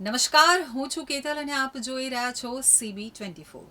નમસ્કાર, હું છું કેતલ અને આપ જોઈ રહ્યા છો સીબી ટ્વેન્ટી ફોર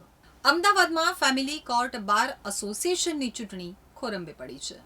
અમદાવાદમાં ફેમિલી કોર્ટ બાર એસોસિએશનની ચૂંટણી ખોરંબે પડી છે.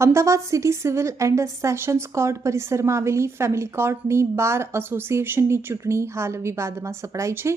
Ahmedabad city civil and sessions court પરિસરમાં આવેલી ફેમિલી કોર્ટની બાર એસોસિએશનની ચૂંટણી હાલ વિવાદમાં સપડાઈ છે,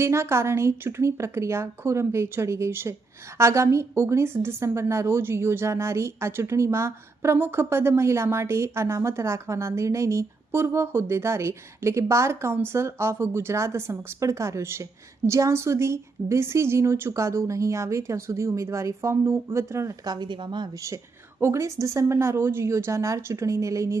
જેના કારણે ચૂંટણી પ્રક્રિયા ખોરંભે ચડી ગઈ છે. આગામી ઓગણીસ ડિસેમ્બરના રોજ યોજાનારી આ ચૂંટણીમાં પ્રમુખ પદ મહિલા માટે અનામત રાખવાના નિર્ણયની પૂર્વ હોદ્દેદારે, એટલે કે બાર કાઉન્સિલ ઓફ ગુજરાત સમક્ષ પડકાર્યો છે. જ્યાં સુધી બીસીજીનો ચુકાદો નહીં આવે, ત્યાં સુધી ઉમેદવારી ફોર્મનું વિતરણ અટકાવી દેવામાં આવ્યું છે. ઓગણીસ ડિસેમ્બરના રોજ યોજાનાર ચૂંટણીને લઈને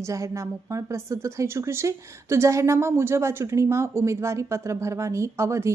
જાહેરનામું પણ પ્રસ્તુત થઈ ચૂક્યું છે. તો જાહેરનામા મુજબ આ ચૂંટણીમાં ઉમેદવારી પત્ર ભરવાની અવધિ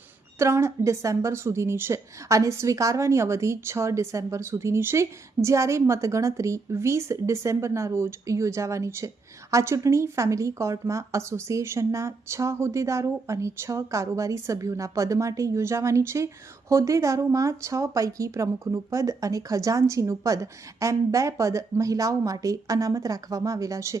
ત્રણ ડિસેમ્બર સુધીની છે અને સ્વીકારવાની અવધિ છ ડિસેમ્બર સુધીની છે, જ્યારે મતગણતરી વીસ ડિસેમ્બરના રોજ યોજાવાની છે. આ ચૂંટણી ફેમિલી કોર્ટમાં એસોસિએશનના છ હોદ્દેદારો અને છ કારોબારી સભ્યોના પદ માટે યોજાવાની છે. હોદ્દેદારોમાં છ પૈકી પ્રમુખનું પદ અને ખજાનચીનું પદ એમ બે પદ મહિલાઓ માટે અનામત રાખવામાં આવેલા છે.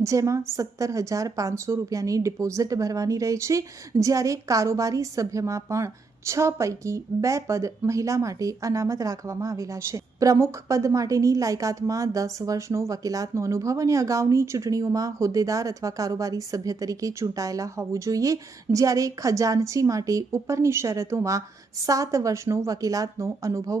જેમાં સત્તર હજાર પાંચસો રૂપિયાની ડિપોઝિટ ભરવાની રહે છે, જ્યારે કારોબારી સભ્યમાં પણ છ પૈકી બે પદ મહિલા માટે અનામત રાખવામાં આવેલા છે. પ્રમુખ પદ માટેની લાયકાતમાં દસ વર્ષનો વકીલાતનો અનુભવ અને અગાઉની ચૂંટણીઓમાં હોદ્દેદાર અથવા કારોબારી સભ્ય તરીકે ચૂંટાયેલા હોવું જોઈએ. જ્યારે ખજાનચી માટે ઉપરની શરતોમાં સાત વર્ષનો વકીલાતનો અનુભવ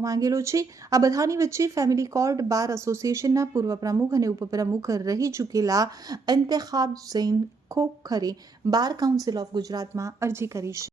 માંગેલો છે. આ બધાની વચ્ચે ફેમિલી કોર્ટ, બાર એસોસિએશનના પૂર્વ પ્રમુખ અને ઉપપ્રમુખ રહી ચૂકેલા ઇન્તેખાબ ઝૈન ખોખરે બાર કાઉન્સિલ ઓફ ગુજરાતમાં અરજી કરી છે.